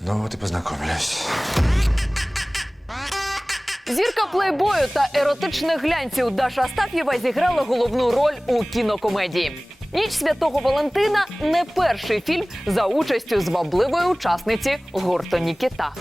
Ну вот и познакомились. Зірка плейбою та еротичних глянців Даша Астаф'єва зіграла головну роль у кінокомедії. Ніч святого Валентина не перший фільм за участю звабливої учасниці гурту Нікіта.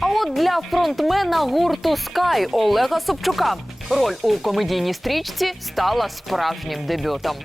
А от для фронтмена гурту Скай Олега Собчука роль у комедійній стрічці стала справжнім дебютом.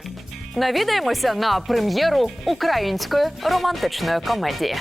Навідаємося на прем'єру української романтичної комедії.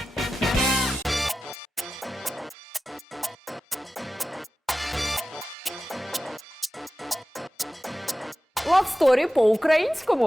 Лавсторі по-українському.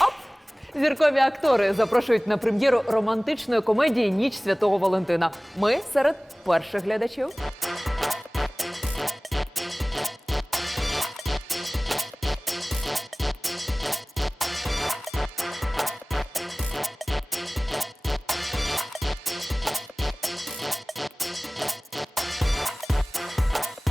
Оп! Зіркові актори запрошують на прем'єру романтичної комедії Ніч Святого Валентина. Ми серед перших глядачів.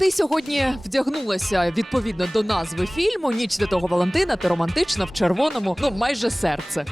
Ти сьогодні вдягнулася відповідно до назви фільму Ніч Святого Валентина. Ти романтична в червоному, ну майже серце.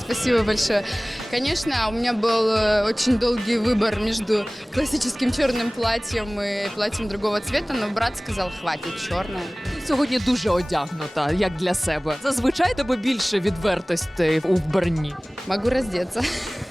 Спасибо большое. Конечно, у меня был э, очень долгий выбор между классическим черным платьем и платьем другого цвета, но брат сказал, хватит черное. Ти сьогодні дуже одягнута, як для себе. Зазвичай тебе більше відвертостей у вбранні. Могу раздеться.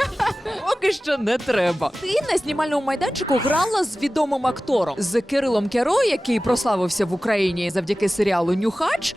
Поки що не треба. Ти на знімальному майданчику грала з відомим актором з Кирилом Кяро, який прославився в Україні завдяки серіалу Нюхач.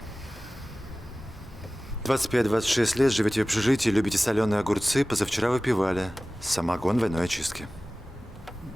25-26 лет, живете в общежитии, любите соленые огурцы, позавчера выпивали. Самогон двойной очистки.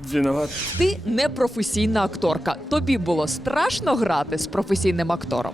Виноват. Ти не професійна акторка. Тобі було страшно грати з професійним актором.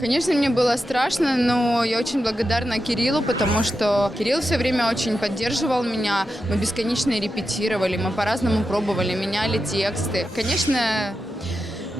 Конечно, мне было страшно, но я очень благодарна Кириллу, потому что Кирилл все время очень поддерживал меня. Мы бесконечно репетировали, мы по-разному пробовали, меняли тексты. Конечно,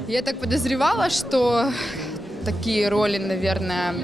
я так подозревала, что такие роли, наверное,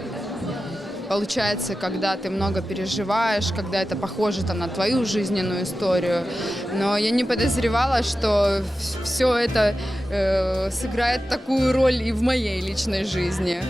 получается, когда ты много переживаешь, когда это похоже там, на твою жизненную историю. Но я не подозревала, что все это э, сыграет такую роль и в моей личной жизни.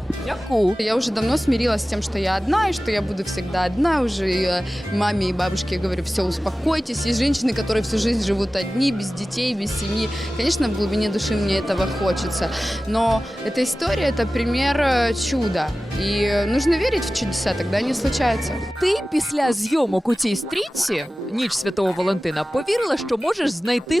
Яку? Я уже давно смирилась с тем, что я одна, и что я буду всегда одна. Уже и, э, маме и бабушке я говорю, все, успокойтесь. Есть женщины, которые всю жизнь живут одни, без детей, без семьи. Конечно, в глубине души мне этого хочется. Но эта история – это пример э, чуда. И э, нужно верить в чудеса, тогда они случаются. Ти після зйомок у цій стрічці ніч святого Валентина повірила, що можеш знайти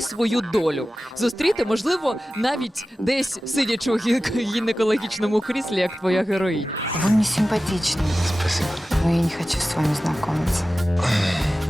свою долю, зустріти, можливо, навіть десь сидячи у гі- гінекологічному кріслі, як твоя героїня. Вы мне симпатичны, Спасибо. но я не хочу с вами знакомиться.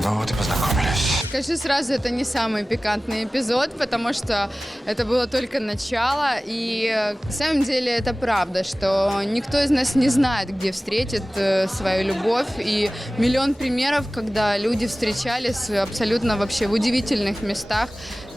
Ну вот и познакомились. Скажу сразу, это не самый пикантный эпизод, потому что это было только начало. И э, на самом деле это правда, что никто из нас не знает, где встретит э, свою любовь. И миллион примеров, когда люди встречались абсолютно вообще в удивительных местах.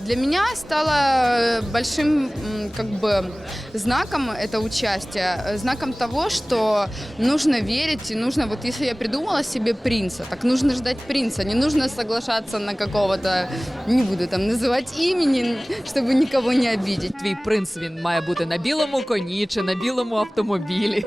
Для меня стало э, большим как бы знаком это участие, э, знаком того, что нужно верить и нужно, вот если я придумала себе принца, так нужно ждать принца, не нужно соглашаться на какого-то, не буду там называть имени, чтобы никого не обидеть. Твій принц він має бути на білому коні чи на білому автомобілі.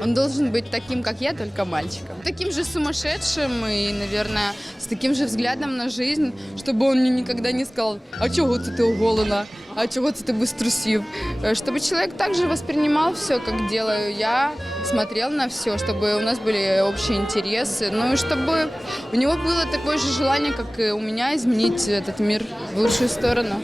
Он должен быть таким, как я, только мальчиком. Таким же сумасшедшим и, наверное, с таким же взглядом на жизнь, чтобы он мне никогда не сказал, а чего ты, ты оголена, а чего ты, ты быструсив. Э, Чтобы человек также воспринимал все, как делаю я, смотрел на все, чтобы у нас были общие интересы, ну и чтобы у него было такое же желание, как и у меня, изменить этот мир в лучшую сторону.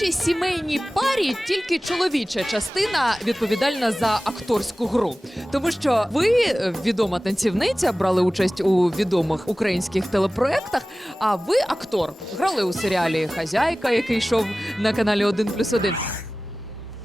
У вашій сімейній парі тільки чоловіча частина відповідальна за акторську гру, тому що ви е, відома танцівниця, брали участь у відомих українських телепроектах. А ви актор грали у серіалі Хазяйка, який йшов на каналі 1+,1.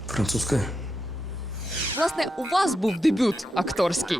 Французская? Власне, у вас був дебют акторський.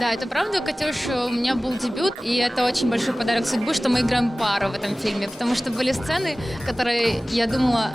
Да, это правда, Катюш, у меня был дебют, и это очень большой подарок судьбы, что мы играем пару в этом фильме, потому что были сцены, которые я думала,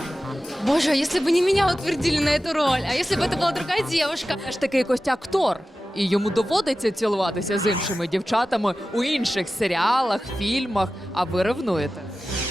боже, а если бы не меня утвердили на эту роль, а если бы это была другая девушка. Все ж таки якось актор. і йому доводиться цілуватися з іншими дівчатами у інших серіалах, фільмах. А ви ревнуєте?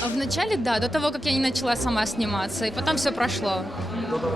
А Вначале, да, до того, как я не начала сама сниматься, и потом все прошло.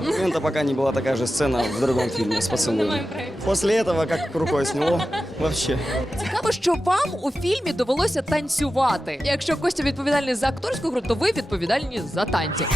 момента, пока не была такая же сцена в другом фильме с поцелуем. После этого, как рукой сняло, вообще. Цікаво, що вам у фільмі довелося танцювати. Якщо Костя відповідальний за акторську гру, то ви відповідальні за танці.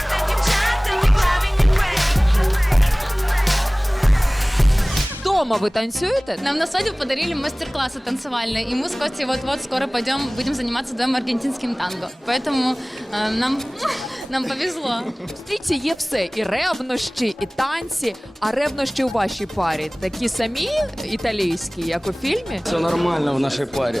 Дома ви танцюєте? Нам на свадьбу подарили мастер-классы танцевальные, и мы с Костей вот-вот скоро пойдем, будем заниматься вдвоем аргентинским танго. Поэтому э, нам, нам повезло. В стрічці є все: і ревнощі, і танці. А ревнощі у вашій парі такі самі італійські, як у фільмі. Все нормально в нашей паре.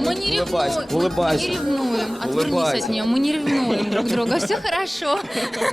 Мы не Улыбайся, ревнуем. Мы улыбайся. не ревнуем. Отвернись Улыбайся. от нее. Мы не ревнуем друг друга. Все хорошо.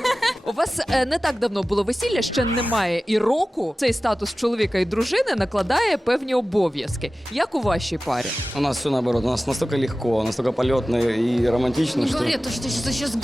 У вас е, не так давно було весілля, ще немає і року. Цей статус чоловіка і дружини накладає певні обов'язки. Як у вашій парі? У нас все наоборот. У нас настолько легко, настільки польотно і романтично, Не говори, то що сейчас, сейчас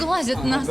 нас.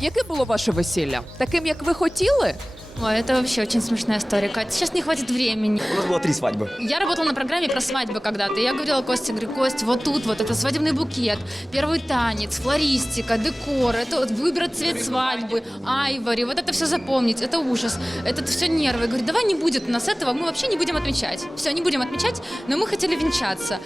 Яке було ваше весілля? Таким, як ви хотіли? Ой, это вообще очень смешная история, Катя. Сейчас не хватит времени. У нас было три свадьбы. Я работала на программе про свадьбы когда-то. Я говорила Косте, говорю, Кость, вот тут вот это свадебный букет, первый танец, флористика, декор, это вот выбрать цвет свадьбы, айвори, вот это все запомнить, это ужас, это все нервы. Я говорю, давай не будет у нас этого, мы вообще не будем отмечать. Все, не будем отмечать, но мы хотели венчаться.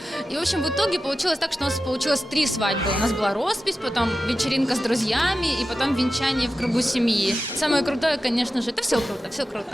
И, в общем, в итоге получилось так, что у нас получилось три свадьбы. У нас была роспись, потом вечеринка с друзьями и потом венчание в кругу семьи. Самое крутое, конечно же, это все круто, все круто.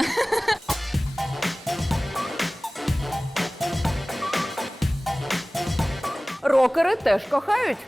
Рокери теж кохають.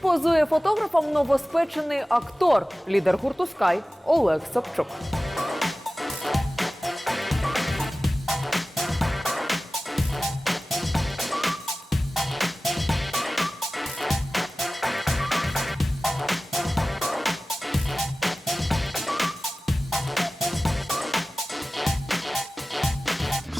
Позує фотографом новоспечений актор, лідер гурту Скай Олег Собчук.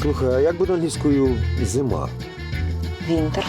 Слухай, а як буде англійською зима? Винтер.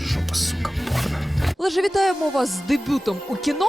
Жопа, сука, порно. Леже вітаємо вас з дебютом у кіно.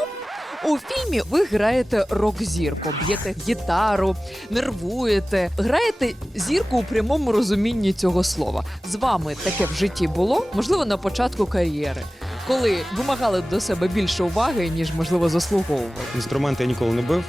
У фільмі ви граєте рок-зірку, б'єте гітару, нервуєте, граєте зірку у прямому розумінні цього слова. З вами таке в житті було, можливо, на початку кар'єри, коли вимагали до себе більше уваги, ніж можливо заслуговували. Інструменти я ніколи не бив.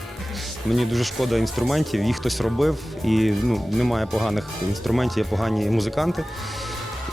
Мені дуже шкода інструментів, їх хтось робив, і ну, немає поганих інструментів, є погані музиканти.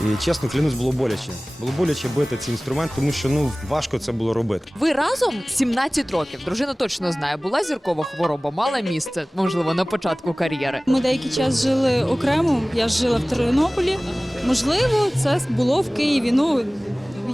І чесно, клянусь, було боляче. Було боляче бити цей інструмент, тому що ну важко це було робити. Ви разом 17 років. Дружина точно знає, була зіркова хвороба, мала місце, можливо, на початку кар'єри. Ми деякий час жили окремо. Я жила в Тернополі. Можливо, це було в Києві. Ну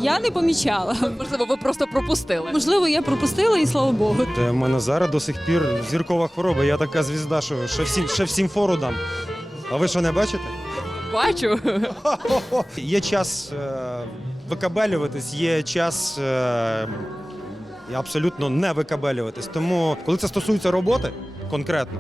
я не помічала. Можливо, ви просто пропустили. Можливо, я пропустила, і слава Богу. Та в мене зараз до сих пір зіркова хвороба. Я така звізда, що ще всім, ще всім фору дам. А ви що не бачите? Бачу. Є час е, викабелюватись, є час е, абсолютно не викабелюватись. Тому, коли це стосується роботи конкретно,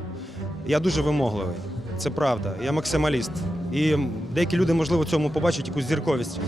я дуже вимогливий. Це правда. Я максималіст. І деякі люди, можливо, цьому побачать якусь зірковість.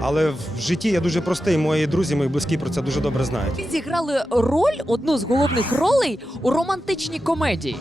Але в житті я дуже простий. Мої друзі, мої близькі про це дуже добре знають. Ви зіграли роль, одну з головних ролей у романтичній комедії.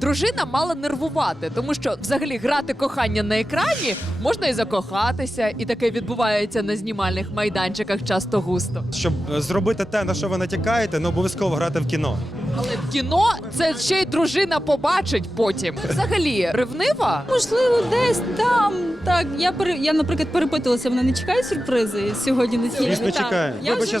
Дружина мала нервувати, тому що взагалі грати кохання на екрані можна і закохатися, і таке відбувається на знімальних майданчиках часто густо. Щоб е, зробити те, на що ви натякаєте, не обов'язково грати в кіно. Але в кіно це ще й дружина побачить потім. Взагалі, ревнива. Можливо, десь там. Так, я пере... я, наприклад, перепитувалася, вона не чекає сюрпризи сьогодні на фільмі. Звісно, Так. чекає. Я Вибач, вже- я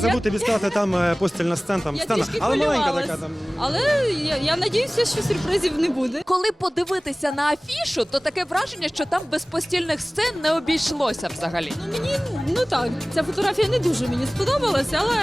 забув тобі сказати, там е, постільна сцена, там Я сцена, трішки але маленька хвилювалась. така там. Але я, я надіюся, що сюрпризів не буде. Коли подивитися на афішу, то таке враження, що там без постільних сцен не обійшлося взагалі. Ну мені ну так, ця фотографія не дуже мені сподобалася, але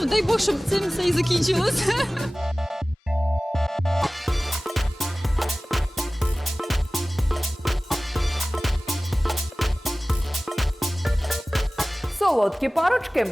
ну дай Бог, щоб цим все і закінчилося. Солодкі парочки.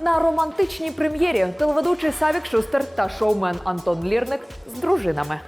На романтичній прем'єрі телеведучий Савік Шустер та шоумен Антон Лірник з дружинами.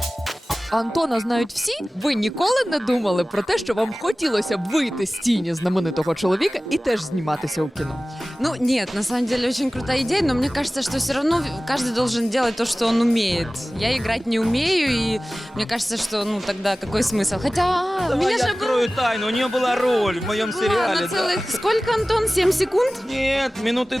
Антона знають всі. Ви ніколи не думали про те, що вам хотілося б вийти з тіні знаменитого чоловіка і теж зніматися у кіно. Ну, нет, на самом деле очень крутая идея, но мне кажется, что все равно каждый должен делать то, что он умеет. Я играть не умею, и мне кажется, что, ну, тогда какой смысл? Хотя, у меня же было, тайну, у нее была роль в моем было на целых... Сколько, Антон? 7 секунд? Нет, минуты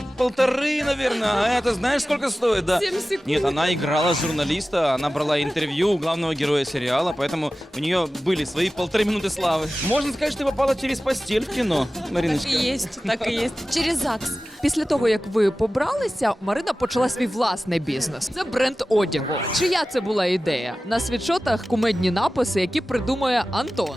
полторы, наверное. А это знаешь, сколько стоит, да? 7 секунд. Нет, она играла журналиста, она брала интервью у главного героя сериала, поэтому у нее были свои полторы минуты славы. Можно сказать, что ты попала через постель в кино, Мариночка. Так и есть, так и есть. Через ЗАГС. Після того, як ви побралися, Марина почала свій власний бізнес. Це бренд одягу. Чия це була ідея? На світшотах кумедні написи, які придумує Антон.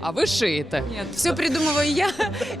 А ви шиєте. Нет, все придумываю я,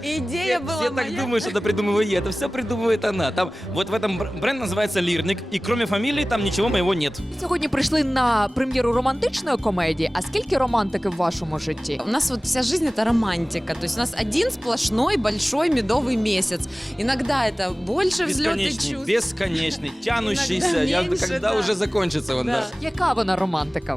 и идея была Все моя. так думают, что это придумываю я. Это все придумывает она. Там вот в этом бр- бренд называется Лирник, и кроме фамилии там ничего моего нет. Сьогодні прийшли на прем'єру романтичної комедії. А скільки романтики в вашому житті? У нас вот вся жизнь это романтика. То есть у нас один сплошной большой медовый месяц. Иногда это больше взлеты Бесконечный, чувств. бесконечный, тянущийся. Я, меньше, когда да. уже закончится он, да. Яка вона романтика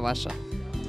ваша?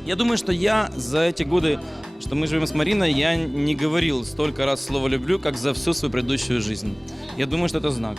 Я думаю, что я за эти годы, что мы живем с Мариной, я не говорил столько раз слово «люблю», как за всю свою предыдущую жизнь. Я думаю, что это знак.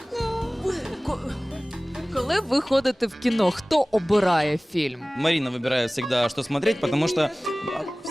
Коли ви ходите в кіно, хто обирає фільм? Марина выбирает всегда, что смотреть, потому что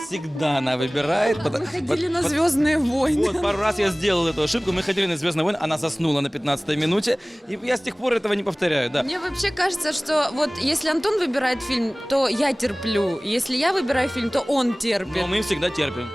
всегда она выбирает. пото- Мы ходили пот- на пот- Звездные войны. Вот, пару раз я сделал эту ошибку. Мы ходили на «Звездные войны», она заснула на 15 минуте. И я с тех пор этого не повторяю, да. Мне вообще кажется, что вот если Антон выбирает фильм, то я терплю. Если я выбираю фильм, то он терпит. Но мы всегда терпим.